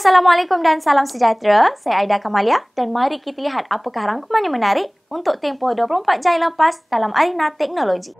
Assalamualaikum dan salam sejahtera. Saya Aida Kamalia dan mari kita lihat apakah rangkuman yang menarik untuk tempoh 24 jam lepas dalam arena teknologi.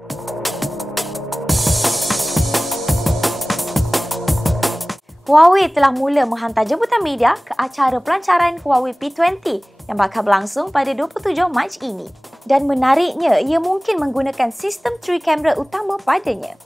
Huawei telah mula menghantar jemputan media ke acara pelancaran Huawei P20 yang bakal berlangsung pada 27 Mac ini. Dan menariknya, ia mungkin menggunakan sistem 3 kamera utama padanya.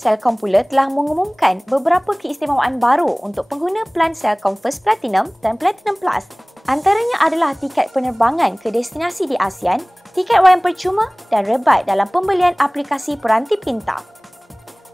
Cellcom pula telah mengumumkan beberapa keistimewaan baru untuk pengguna plan Cellcom First Platinum dan Platinum Plus. Antaranya adalah tiket penerbangan ke destinasi di ASEAN, tiket wayang percuma dan rebat dalam pembelian aplikasi peranti pintar.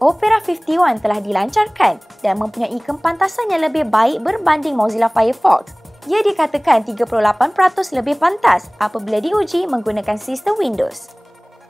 Opera 51 telah dilancarkan dan mempunyai kepantasan yang lebih baik berbanding Mozilla Firefox. Ia dikatakan 38% lebih pantas apabila diuji menggunakan sistem Windows.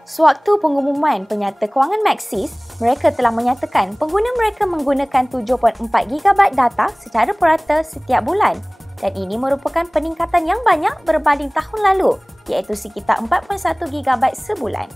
Sewaktu pengumuman penyata kewangan Maxis, mereka telah menyatakan pengguna mereka menggunakan 7.4GB data secara purata setiap bulan dan ini merupakan peningkatan yang banyak berbanding tahun lalu iaitu sekitar 4.1GB sebulan.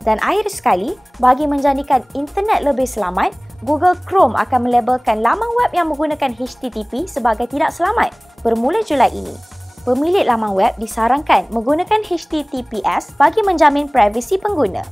Dan akhir sekali, bagi menjadikan internet lebih selamat, Google Chrome akan melabelkan laman web yang menggunakan HTTP sebagai tidak selamat bermula Julai ini. Pemilik laman web disarankan menggunakan HTTPS bagi menjamin privasi pengguna.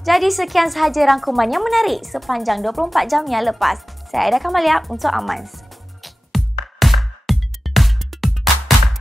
Jadi sekian sahaja rangkuman yang menarik sepanjang 24 jam yang lepas. Saya Aida Kamalia untuk Amans.